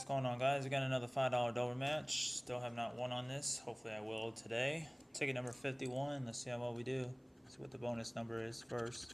What's going on, guys? We got another $5 over dollar match. Still have not won on this. Hopefully, I will today. Ticket number 51. Let's see how well we do. Let's See what the bonus number is first.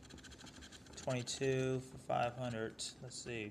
22 for 500. Let's see.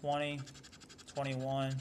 20, 21,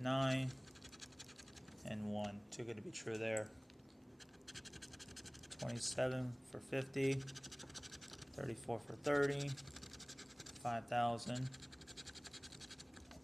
9, and 1. Too good to be true there. 27 for 50. 34 for 30. 5,000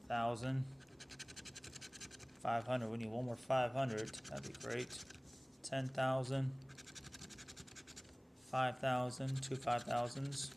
thousand. Five hundred. We need one more five hundred. That'd be great. Ten thousand. Five thousand. Two five thousands.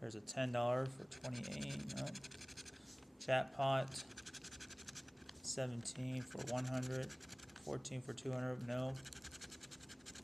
There's a ten dollar for twenty-eight. No. Jackpot. Seventeen for one hundred. Fourteen for two hundred. No.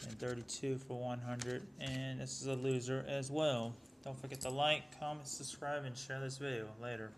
And thirty-two for one hundred. And this is a loser as well. Don't forget to like, comment, subscribe, and share this video. Later.